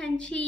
हाँ जी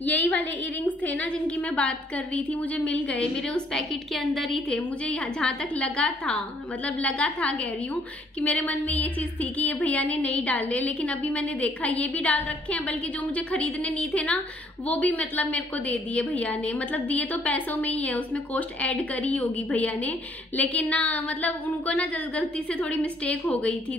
यही वाले इयरिंग्स थे ना जिनकी मैं बात कर रही थी, मुझे मिल गए। मेरे उस पैकेट के अंदर ही थे। मुझे जहाँ तक लगा था मतलब लगा था कह रही हूँ कि मेरे मन में ये चीज़ थी कि ये भैया ने नहीं डाले, लेकिन अभी मैंने देखा, ये भी डाल रखे हैं, बल्कि जो मुझे खरीदने नहीं थे ना, वो भी मतलब मेरे को दे दिए भैया ने। मतलब दिए तो पैसों में ही है, उसमें कॉस्ट ऐड करी होगी भैया ने। लेकिन ना मतलब उनको ना गलती से थोड़ी मिस्टेक हो गई थी।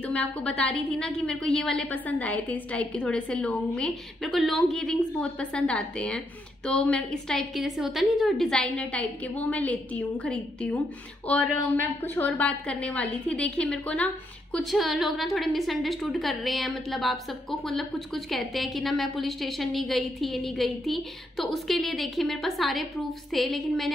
तो मैं आपको बता रही थी ना कि मेरे को ये वाले पसंद आए थे इस टाइप के थोड़े से लॉन्ग में। मेरे को लॉन्ग इयरिंग्स बहुत पसंद आते आते हैं। तो मैं इस टाइप के, जैसे होता नहीं जो डिज़ाइनर टाइप के, वो मैं लेती हूँ, खरीदती हूँ। और मैं कुछ और बात करने वाली थी। देखिए, मेरे को ना कुछ लोग ना थोड़े मिसअंडरस्टूड कर रहे हैं। मतलब आप सबको मतलब कुछ कुछ कहते हैं कि ना मैं पुलिस स्टेशन नहीं गई थी, ये नहीं गई थी। तो उसके लिए देखिए, मेरे पास सारे प्रूफ्स थे, लेकिन मैंने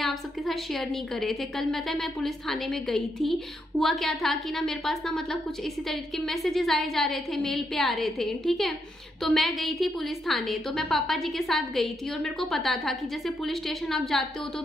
आप सबके साथ शेयर नहीं करे थे। कल मैं मैं पुलिस थाने में गई थी। हुआ क्या था कि ना मेरे पास ना मतलब कुछ इसी तरीके के मैसेजेस आए जा रहे थे मेल पे आ रहे थे, ठीक है? तो मैं गई थी पुलिस थाने। तो मैं पापा जी के साथ गई थी और मेरे को पता था कि जैसे पुलिस स्टेशन आप जाते हो तो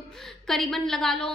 करीबन लगा लो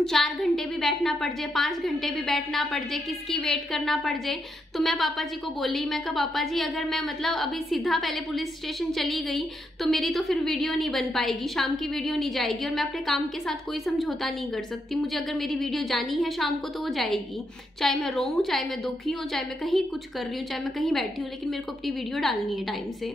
चार घंटे भी बैठना पड़ जाए, पाँच घंटे भी बैठना पड़ जाए, किसकी वेट करना पड़ जाए? तो मैं पापा जी को बोली, मैं कहा, पापा जी, अगर मैं मतलब अभी सीधा पहले पुलिस स्टेशन चली गई तो मेरी तो फिर वीडियो नहीं बन पाएगी, शाम की वीडियो नहीं जाएगी और मैं अपने काम के साथ कोई समझौता नहीं कर सकती। मुझे अगर मेरी वीडियो जानी है शाम को तो वो जाएगी। चाहे मैं रोऊँ, चाहे मैं दुखी हूँ, चाहे मैं कहीं कुछ कर रही हूँ, चाहे मैं कहीं बैठी हूँ, लेकिन मेरे को अपनी वीडियो डालनी है टाइम से।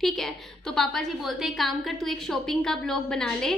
ठीक है? तो पापा जी बोलते काम कर, तू एक शॉपिंग का ब्लॉग बना ले।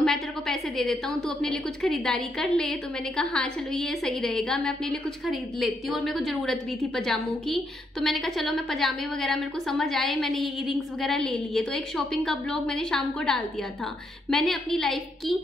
मैं तेरे को पैसे दे देता हूँ, तू अपने लिए कुछ खरीदारी कर ले तो मैंने कहा हाँ चलो, ये सही रहेगा, मैं अपने लिए कुछ खरीद लेती हूँ और मेरे को ज़रूरत भी थी पजामों की। तो मैंने कहा, चलो, मैं पजामे वगैरह मेरे को समझ आए, मैंने ये इयरिंग्स वगैरह ले लिए। तो एक शॉपिंग का ब्लॉग मैंने शाम को डाल दिया था। मैंने अपनी लाइफ की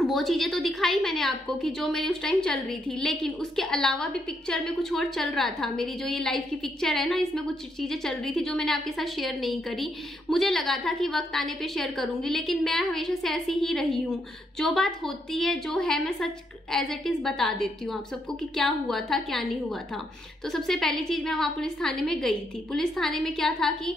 वो चीज़ें तो दिखाई मैंने आपको कि जो मेरी उस टाइम चल रही थी, लेकिन उसके अलावा भी पिक्चर में कुछ और चल रहा था। मेरी जो ये लाइफ की पिक्चर है ना, इसमें कुछ चीज़ें चल रही थी जो मैंने आपके साथ शेयर नहीं करी। मुझे लगा था कि वक्त आने पे शेयर करूँगी, लेकिन मैं हमेशा से ऐसी ही रही हूँ। जो बात होती है, जो है, मैं सच एज इट इज़ बता देती हूँ आप सबको कि क्या हुआ था, क्या नहीं हुआ था। तो सबसे पहली चीज़ मैं वहाँ पुलिस थाने में गई थी। पुलिस थाने में क्या था कि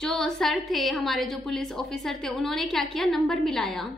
जो सर थे, हमारे जो पुलिस ऑफिसर थे, उन्होंने क्या किया? नंबर मिलाया।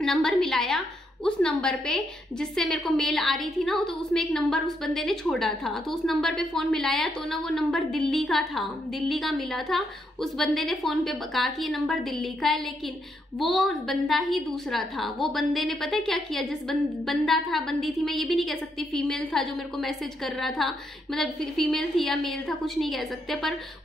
नंबर मिलाया उस नंबर पे जिससे मेरे को मेल आ रही थी ना तो उसमें एक नंबर उस बंदे ने छोड़ा था। तो उस नंबर पे फ़ोन मिलाया तो ना वो नंबर दिल्ली का था। दिल्ली का मिला था। उस बंदे ने फ़ोन पे कहा कि ये नंबर दिल्ली का है, लेकिन वो बंदा ही दूसरा था। वो बंदे ने पता है क्या किया? जिस बंदा था, बंदी थी, मैं ये भी नहीं कह सकती, फीमेल था जो मेरे को मैसेज कर रहा था मतलब फीमेल थी या मेल था, कुछ नहीं कह सकते, पर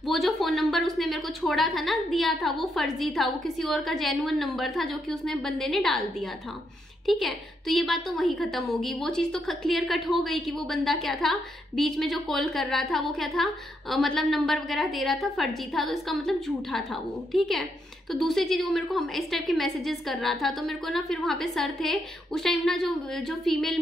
वो जो फ़ोन नंबर उसने मेरे को छोड़ा था ना, दिया था, वो फर्जी था, वो किसी और का जेनुअन नंबर था, जो कि उसने बंदे ने डाल दिया था। ठीक है? तो ये बात तो वहीं खत्म होगी। वो चीज़ तो क्लियर कट हो गई कि वो बंदा क्या था? बीच में जो कॉल कर रहा था वो क्या था? आ, मतलब नंबर वगैरह दे रहा था फर्जी था तो इसका मतलब झूठा था वो ठीक है? तो दूसरी चीज़ वो मेरे को हम इस टाइप के मैसेजेस कर रहा था तो मेरे को ना फिर वहाँ पे सर थे। उस टाइम ना जो जो फीमेल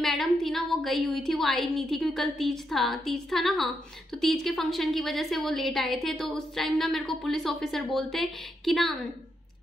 मैडम थी ना वो गई हुई थी वो आई नहीं थी क्योंकि कल तीज था। तीज था ना हाँ। तो तीज के फ़ंक्शन की वजह से वो लेट आए थे तो उस टाइम ना मेरे को पुलिस ऑफिसर बोलते कि ना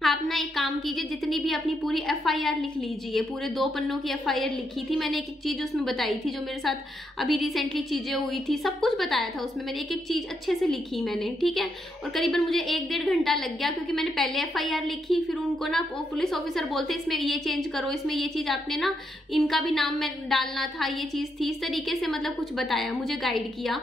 आप ना एक काम कीजिए, जितनी भी अपनी पूरी एफआईआर लिख लीजिए। पूरे दो पन्नों की एफआईआर लिखी थी, मैंने एक एक चीज़ उसमें बताई थी, जो मेरे साथ अभी रिसेंटली चीज़ें हुई थी, सब कुछ बताया था उसमें। मैंने एक एक चीज़ अच्छे से लिखी मैंने, ठीक है? और करीबन मुझे एक डेढ़ घंटा लग गया, क्योंकि मैंने पहले एफआईआर लिखी, फिर उनको ना पुलिस ऑफिसर बोलते, इसमें ये चेंज करो, इसमें ये चीज़ आपने ना, इनका भी नाम में डालना था, ये चीज़ थी। इस तरीके से मतलब कुछ बताया, मुझे गाइड किया।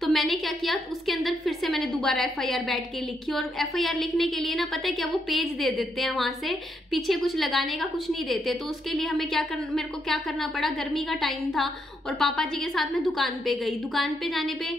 तो मैंने क्या किया, उसके अंदर फिर से मैंने दोबारा एफआईआर बैठ के लिखी। और एफआईआर लिखने के लिए ना, पता है क्या, वो पेज दे देते हैं वहाँ से। पीछे कुछ लगाने का कुछ नहीं देते। तो उसके लिए हमें क्या कर, मेरे को क्या करना पड़ा? गर्मी का टाइम था और पापा जी के साथ मैं दुकान पे गई। दुकान पे जाने पे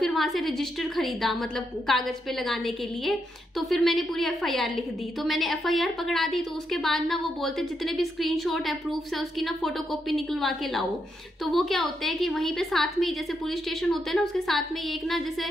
फिर वहाँ से रजिस्टर खरीदा मतलब कागज़ पे लगाने के लिए। तो फिर मैंने पूरी एफआईआर लिख दी। तो मैंने एफआईआर पकड़ा दी तो उसके बाद ना वो बोलते, जितने भी स्क्रीन शॉट है प्रूफ्स है, उसकी ना फ़ोटो निकलवा के लाओ। तो वो क्या होते हैं कि वहीं पे साथ में जैसे पुलिस स्टेशन होते हैं ना, उसके साथ में एक ना जैसे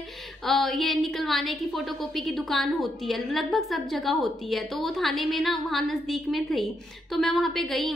ये निकलवाने की फ़ोटो कॉपी की दुकान होती है। लगभग सब जगह होती है। तो वो थाने में ना वहाँ नज़दीक में थी। तो मैं वहाँ पे गई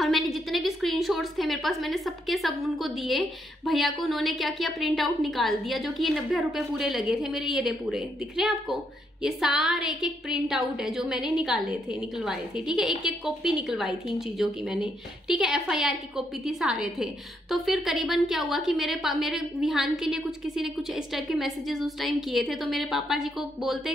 और मैंने जितने भी स्क्रीनशॉट्स थे मेरे पास, मैंने सबके सब उनको दिए। भैया को उन्होंने क्या किया? प्रिंट आउट निकाल दिया, जो कि ये नब्बे रुपए पूरे लगे थे मेरे, ये पूरे। दिख रहे हैं आपको? ये सारे एक एक प्रिंट आउट है जो मैंने निकाले थे, निकलवाए थे, ठीक है? एक एक कॉपी निकलवाई थी इन चीज़ों की मैंने, ठीक है? एफआईआर की कॉपी थी, सारे थे। तो फिर करीबन क्या हुआ कि मेरे मेरे विहान के लिए कुछ किसी ने कुछ इस टाइप के मैसेजेस उस टाइम किए थे तो मेरे पापा जी को बोलते,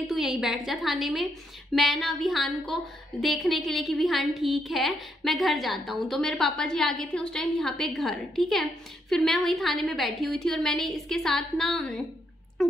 तू यहीं बैठ जा थाने में। मैं ना विहान को देखने के लिए कि विहान ठीक है, मैं घर जाता हूँ। तो मेरे पापा जी आगे थे उस टाइम यहाँ पे घर, ठीक है? फिर मैं वहीं थाने में बैठी हुई थी और मैंने इसके साथ ना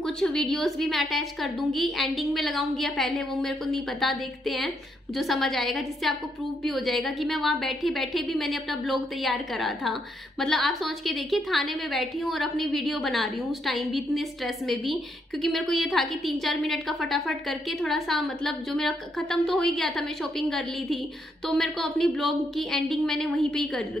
कुछ वीडियोस भी मैं अटैच कर दूँगी। एंडिंग में लगाऊँगी या पहले वो मेरे को नहीं पता, देखते हैं। जो समझ आएगा, जिससे आपको प्रूफ भी हो जाएगा कि मैं वहाँ बैठे बैठे भी मैंने अपना ब्लॉग तैयार करा था। मतलब आप सोच के देखिए, थाने में बैठी हूँ और अपनी वीडियो बना रही हूँ उस टाइम भी, इतने स्ट्रेस में भी। क्योंकि मेरे को ये था कि तीन चार मिनट का फटाफट करके थोड़ा सा मतलब जो मेरा खत्म तो हो ही गया था, मैं शॉपिंग कर ली थी। तो मेरे को अपनी ब्लॉग की एंडिंग मैंने वहीं पर ही कर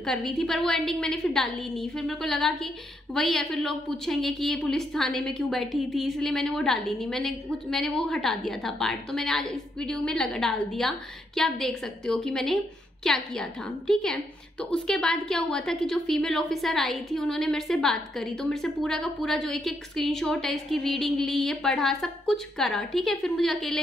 कर रही थी, पर वो एंडिंग मैंने फिर डाली नहीं। फिर मेरे को लगा कि वही है, फिर लोग पूछेंगे कि ये पुलिस थाने में क्यों बैठी थी, इसलिए मैंने वो डाली नहीं। मैंने कुछ, मैंने वो हटा दिया था पार्ट तो मैंने आज इस वीडियो में लगा, डाल दिया कि आप देख सकते हो कि मैंने क्या किया था, ठीक है? तो उसके बाद क्या हुआ था कि जो फीमेल ऑफिसर आई थी, उन्होंने मेरे से बात करी। तो मेरे से पूरा का पूरा जो एक एक स्क्रीनशॉट है, इसकी रीडिंग ली, ये पढ़ा, सब कुछ करा, ठीक है? फिर मुझे अकेले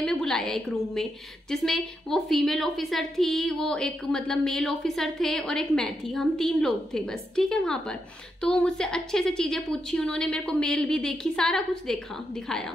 में बुलाया एक रूम में, जिसमें वो फीमेल ऑफिसर थी, वो एक मतलब मेल ऑफिसर थे और एक मैं थी। हम तीन लोग थे बस, ठीक है, वहाँ पर। तो वो मुझसे अच्छे से चीज़ें पूछी, उन्होंने मेरे को मेल भी देखी, सारा कुछ देखा, दिखाया,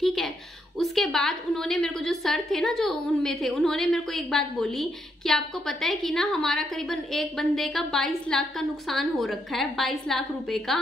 ठीक है? उसके बाद उन्होंने मेरे को जो सर थे ना, जो उनमें थे, उन्होंने मेरे को एक बात बोली कि आपको पता है कि ना हमारा करीबन एक बंदे का 22 लाख का नुकसान हो रखा है 22 लाख रुपए का।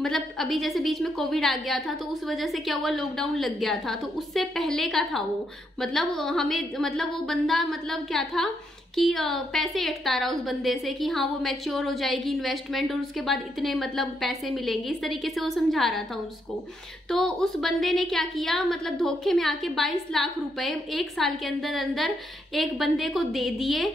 मतलब अभी जैसे बीच में कोविड आ गया था तो उस वजह से क्या हुआ लॉकडाउन लग गया था। तो उससे पहले का था वो। मतलब हमें मतलब वो बंदा मतलब क्या था कि पैसे एटता रहा उस बंदे से कि हाँ वो मैच्योर हो जाएगी इन्वेस्टमेंट और उसके बाद इतने मतलब पैसे मिलेंगे। इस तरीके से वो समझा रहा था उसको। तो उस बंदे ने क्या किया मतलब धोखे में आके 22 लाख रुपए एक साल के अंदर अंदर एक बंदे को दे दिए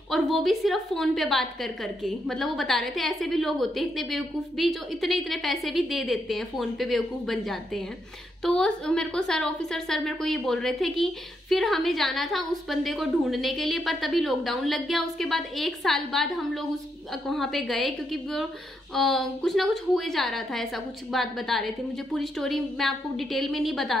और वो भी सिर्फ़ फ़ोन पे बात कर करके। मतलब वो बता रहे थे, ऐसे भी लोग होते हैं, इतने बेवकूफ़ भी जो इतने इतने पैसे भी दे देते हैं फ़ोन पे बेवकूफ़ बन जाते हैं। तो वो मेरे को सर ऑफिसर सर मेरे को ये बोल रहे थे कि फिर हमें जाना था उस बंदे को ढूँढने के लिए पर तभी लॉकडाउन लग गया। उसके बाद एक साल बाद हम लोग उस वहाँ पे गए क्योंकि वो आ, कुछ ना कुछ हुए जा रहा था ऐसा कुछ बात बता रहे थे मुझे। पूरी स्टोरी मैं आपको डिटेल में नहीं बता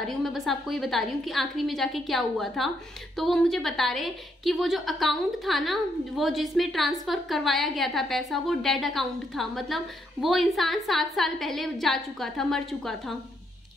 रही हूँ मैं बस आपको ये बता रही हूँ कि आखिरी में जाके क्या हुआ था। तो वो मुझे बता रहे कि वो जो अकाउंट था ना वो जिसमें ट्रांसफ़र करवाया गया था पैसा वो डेड अकाउंट था। मतलब वो इंसान सात साल पहले जा चुका था मर चुका था।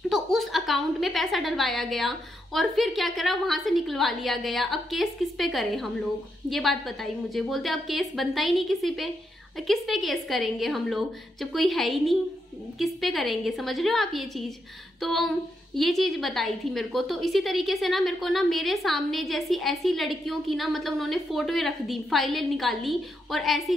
तो उस अकाउंट में पैसा डलवाया गया और फिर क्या करा? वहाँ से निकलवा लिया गया। अब केस किस पे करें हम लोग? ये बात बताई मुझे। बोलते अब केस बनता ही नहीं किसी पे। किस पे केस करेंगे हम लोग? जब कोई है ही नहीं, किस पे करेंगे? समझ रहे हो आप ये चीज़? तो ये चीज़ बताई थी मेरे को। तो इसी तरीके से ना मेरे को ना मेरे सामने जैसी ऐसी लड़कियों की ना मतलब उन्होंने फोटोएँ रख दी, फाइलें निकाली और ऐसी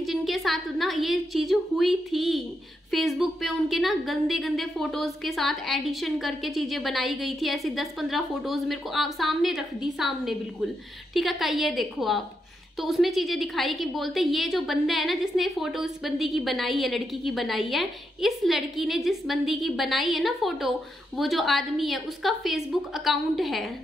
जिनके साथ ना ये चीज़ हुई थी। फेसबुक पे उनके ना गंदे गंदे फ़ोटोज़ के साथ एडिशन करके चीज़ें बनाई गई थी। ऐसी दस पंद्रह फ़ोटोज़ मेरे को आप सामने रख दी, सामने बिल्कुल। ठीक है ये देखो आप। तो उसमें चीज़ें दिखाई कि बोलते ये जो बंदा है ना, जिसने फ़ोटो इस बंदी की बनाई है, लड़की की बनाई है, इस लड़की ने जिस बंदी की बनाई है ना फ़ोटो, वो जो आदमी है, उसका फेसबुक अकाउंट है,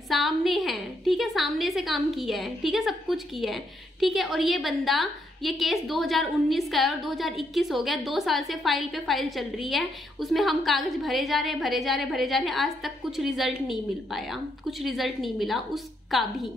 सामने है, ठीक है, सामने से काम किया है, ठीक है, सब कुछ किया है, ठीक है, और ये बंदा, ये केस 2019 का है और 2021 हो गया, दो साल से फ़ाइल पे फ़ाइल चल रही है, उसमें हम कागज़ भरे जा रहे भरे जा रहे भरे जा रहे आज तक कुछ रिज़ल्ट नहीं मिल पाया, कुछ रिज़ल्ट नहीं मिला, उसका भी।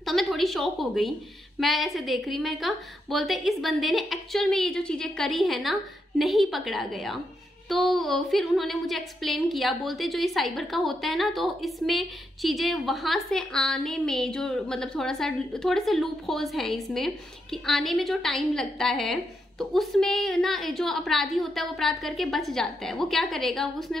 तो मैं थोड़ी शौक हो गई मैं ऐसे देख रही मैं कहा, बोलते इस बंदे ने एक्चुअल में ये जो चीज़ें करी है ना, नहीं पकड़ा गया। तो फिर उन्होंने मुझे एक्सप्लेन किया, बोलते जो ये साइबर का होता है ना तो इसमें चीज़ें वहाँ से आने में जो मतलब थोड़ा सा, थोड़े से लूप होल्स हैं इसमें, कि आने में जो टाइम लगता है तो उसमें ना जो अपराधी होता है, वो अपराध करके बच जाता है। वो क्या करेगा? उसने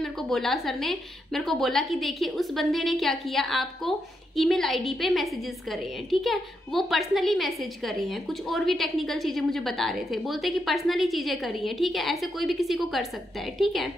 मेरे को बोला, सर ने मेरे को बोला कि देखिए, उस बंदे ने क्या किया? आपको ईमेल आईडी पे मैसेजेस करे हैं, ठीक है? वो पर्सनली मैसेज करे हैं, कुछ और भी टेक्निकल चीज़ें मुझे बता रहे थे, बोलते कि पर्सनली चीज़ें करी हैं, ठीक है? ऐसे कोई भी किसी को कर सकता है, ठीक है?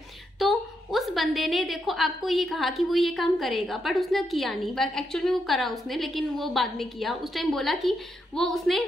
तो उस बंदे ने, देखो, आपको ये कहा कि वो ये काम करेगा बट उसने किया नहीं एक्चुअल में वो करा उसने, लेकिन वो बाद में किया। उस टाइम बोला कि वो उसने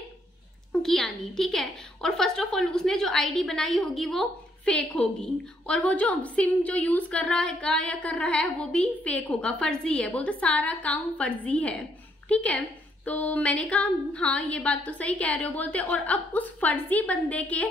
किया नहीं, ठीक है? और फ़र्स्ट ऑफ़ ऑल उसने जो आईडी बनाई होगी, वो फेक होगी। और वो जो सिम जो यूज़ कर रहा है, का या कर रहा है, वो भी फेक होगा, फर्जी है। बोलते सारा काम फर्जी है। ठीक है? तो मैंने कहा हाँ ये बात तो सही कह रहे हो बोलते। और अब उस फर्जी बंदे के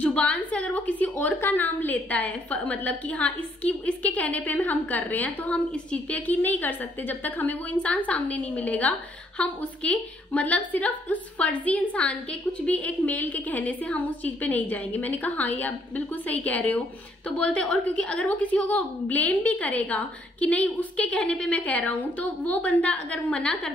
ज़ुबान से अगर वो किसी और का नाम लेता है मतलब कि हाँ इसकी, इसके कहने पे हम कर रहे हैं तो हम इस चीज़ पे यकीन नहीं कर सकते, जब तक हमें वो इंसान सामने नहीं मिलेगा। हम उसके मतलब सिर्फ़ उस फर्जी इंसान के, कुछ भी एक मेल के कहने से हम उस चीज़ पे नहीं जाएँगे। मैंने कहा हाँ ये आप बिल्कुल सही कह रहे हो। तो बोलते, और क्योंकि अगर वो किसी को ब्लेम भी करेगा कि नहीं, उसके कहने पे मैं कह रहा हूँ तो वो बंदा अगर मना कर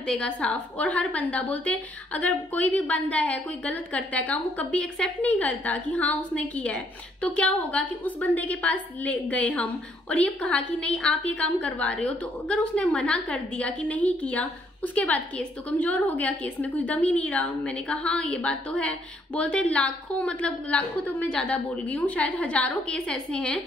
देगा साफ़, और हर बंदा बोलते, अगर कोई भी बंदा है, कोई गलत करता है काम, वो कभी एक्सेप्ट नहीं करता कि हाँ उसने किया है। तो क्या होगा कि उस बंदे के पास ले गए हम, और ये कहा कि नहीं, आप ये काम करवा रहे हो। तो अगर उसने मना कर दिया कि नहीं किया उसके बाद केस तो कमज़ोर हो गया, केस में कुछ दम ही नहीं रहा। मैंने कहा हाँ ये बात तो है। बोलते, लाखों मतलब लाखों तो मैं ज़्यादा बोल गई हूँ। शायद हज़ारों केस ऐसे हैं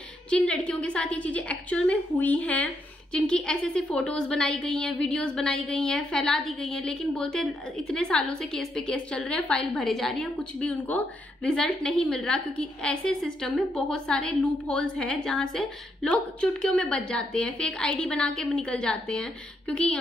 जिन लड़कियों के साथ ये चीज़ें एक्चुअल में हुई हैं, जिनकी ऐसे ऐसी फ़ोटोज़ बनाई गई हैं वीडियोस बनाई गई हैं, फैला दी गई हैं। लेकिन बोलते हैं इतने सालों से केस पे केस चल रहे हैं फ़ाइल भरे जा रही है, कुछ भी उनको रिज़ल्ट नहीं मिल रहा। क्योंकि ऐसे सिस्टम में बहुत सारे लूप होल्स हैं जहाँ से लोग चुटकियों में बच जाते हैं फेक आईडी बना के निकल जाते हैं। क्योंकि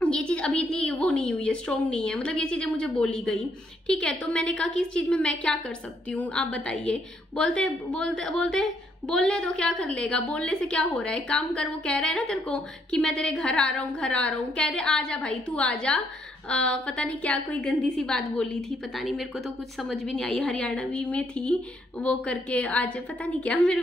ये चीज़ अभी इतनी वो नहीं हुई है स्ट्रॉन्ग नहीं है। मतलब ये चीज़ें मुझे बोली गई। ठीक है तो मैंने कहा कि इस चीज़ में मैं क्या कर सकती हूँ? आप बताइए। बोलते बोलते बोलते बोलने दो क्या कर लेगा? बोलने से क्या हो रहा है? काम कर वो कह रहा है ना तेरे को कि मैं तेरे घर आ रहा हूँ घर आ रहा हूँ। कह दे आ जा भाई तू आ जा। आ, पता नहीं क्या कोई गंदी सी बात बोली थी पता नहीं मेरे को तो कुछ समझ भी नहीं आई। हरियाणवी में थी वो करके आज पता नहीं क्या मेरे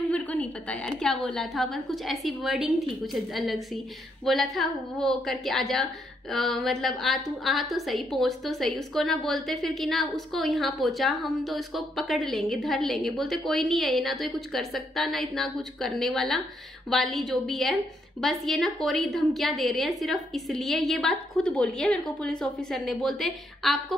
मेरे को नहीं पता यार क्या बोला था बस कुछ ऐसी वर्डिंग थी कुछ अलग सी। बोला था वो करके आजा आ, मतलब आ तू आ तो सही पहुँच तो सही। उसको ना बोलते फिर कि ना उसको यहाँ पहुँचा हम तो इसको पकड़ लेंगे धर लेंगे। बोलते कोई नहीं है ये ना तो ये कुछ कर सकता ना इतना कुछ करने वाला वाली जो भी है। बस ये ना कोरी धमकियाँ दे रहे हैं सिर्फ़ इसलिए। ये बात खुद बोली है मेरे को पुलिस ऑफिसर ने। बोलते आपको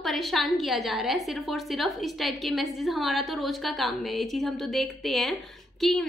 परेशान किया जा रहा है सिर्फ़ और सिर्फ़ इस टाइप के मैसेजेस हमारा तो रोज का काम है ये चीज़ हम तो देखते हैं कि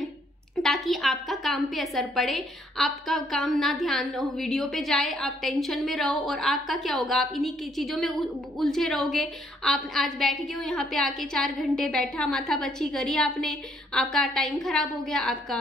ताकि आपका काम पे असर पड़े, आपका काम ना ध्यान हो वीडियो पे जाए, आप टेंशन में रहो और आपका क्या होगा? आप इन्हीं चीज़ों में उलझे रहोगे। आप आज बैठ गए हो, यहाँ पे आके चार घंटे बैठा, माथा बच्ची करी आपने, आपका टाइम खराब हो गया, आपका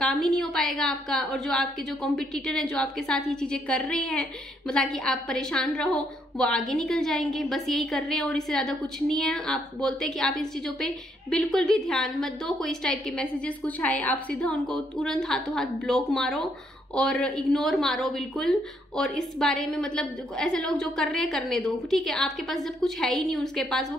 काम ही नहीं हो पाएगा आपका। और जो आपके जो कॉम्पिटिटर हैं, जो आपके साथ ये चीज़ें कर रहे हैं मतलब कि आप परेशान रहो वो आगे निकल जाएँगे। बस यही कर रहे हैं और इससे ज़्यादा कुछ नहीं है। आप बोलते हैं कि आप इस चीज़ों पे बिल्कुल भी ध्यान मत दो। कोई इस टाइप के मैसेजेस कुछ आए, आप सीधा उनको तुरंत हाथों हाथ ब्लॉक मारो और इग्नोर मारो बिल्कुल। और इस बारे में मतलब ऐसे लोग जो कर रहे हैं, करने दो, ठीक है? आपके पास जब कुछ है ही नहीं उसके पास, वो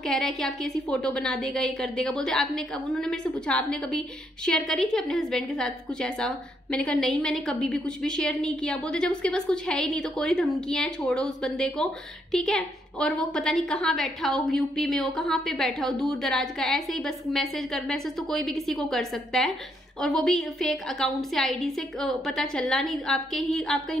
कह रहा है कि आपकी ऐसी फ़ोटो बना देगा, ये कर देगा। बोलते आपने कब, उन्होंने मेरे से पूछा, आपने कभी शेयर करी थी अपने हस्बैंड के साथ कुछ ऐसा? मैंने कहा, नहीं, मैंने कभी भी कुछ भी शेयर नहीं किया। बोलते जब उसके पास कुछ है ही नहीं तो कोई धमकियाँ हैं, छोड़ो उस बंदे को। ठीक है? और वो पता नहीं कहाँ बैठा हो यूपी में हो, कहाँ पे बैठा हो दूर दराज का, ऐसे ही बस मैसेज कर, मैसेज तो कोई भी किसी को कर सकता है। और वो भी फेक अकाउंट से आईडी से पता चलना नहीं, आपके ही, आपका ही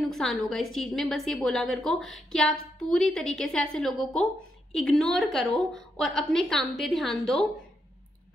नुकसान होगा इस चीज़ में। बस ये बोला मेरे को कि आप पूरी तरीके से ऐसे लोगों को इग्नोर करो और अपने काम पे ध्यान दो।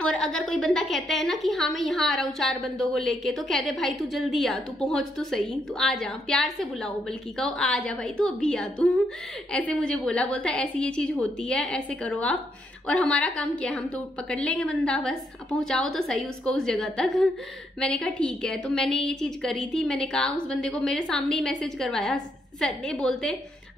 और अगर कोई बंदा कहता है ना कि हाँ मैं यहाँ आ रहा हूँ, चार बंदों को लेके तो कह दे भाई, तू जल्दी आ, तू पहुँच तो सही, तू आ जा, प्यार से बुलाओ बल्कि, कहो, आ जा भाई, तू अभी आ, तू। ऐसे मुझे बोला, बोलता ऐसी ये चीज़ होती है, ऐसे करो आप। और हमारा काम क्या है हम तो पकड़ लेंगे बंदा, बस। पहुँचाओ तो सही उसको उस जगह तक। मैंने कहा, ठीक है। तो मैंने ये चीज़ करी थी, मैंने कहा, उस बंदे को मेरे सामने ही मैसेज करवाया। सर ने बोलते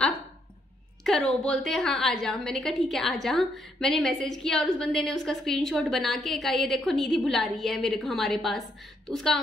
आप करो बोलते हैं हाँ आ जा। मैंने कहा ठीक है आ जा। मैंने मैसेज किया और उस बंदे ने उसका स्क्रीनशॉट बना के कहा ये देखो निधि बुला रही है मेरे को हमारे पास। तो उसका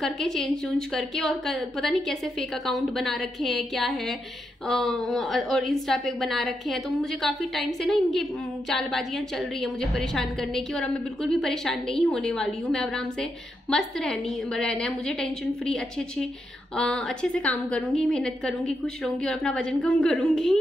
करके चेंज चूंज करके और कर, पता नहीं कैसे फेक अकाउंट बना रखे हैं क्या है और इंस्टा पे बना रखे हैं। तो मुझे काफ़ी टाइम से ना इनकी चालबाजियाँ चल रही है मुझे परेशान करने की और अब मैं बिल्कुल भी परेशान नहीं होने वाली हूँ। मैं आराम से मस्त रहनी रहना है। मुझे टेंशन फ्री अच्छे अच्छे अच्छे से काम करूँगी, मेहनत करूँगी, खुश रहूँगी और अपना वज़न कम करूँगी।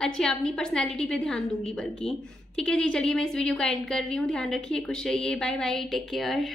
अच्छे अपनी पर्सनैलिटी पर ध्यान दूँगी बल्कि। ठीक है जी, चलिए मैं इस वीडियो का एंड कर रही हूँ। ध्यान रखिए, खुश रहिए। बाय बाय टेक केयर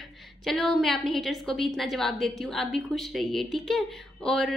चलो, मैं अपने हेटर्स को भी इतना जवाब देती हूँ। आप भी खुश रहिए, ठीक है? और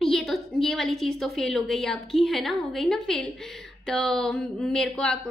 ये तो ये वाली चीज़ तो फेल हो गई आपकी, है ना? हो गई ना फेल तो मेरे को आप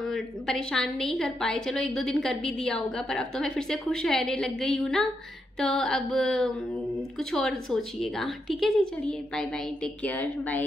परेशान नहीं कर पाए। चलो, एक दो दिन कर भी दिया होगा, पर अब तो मैं फिर से खुश रहने लग गई हूँ ना? तो अब कुछ और सोचिएगा। ठीक है जी चलिए bye bye take care bye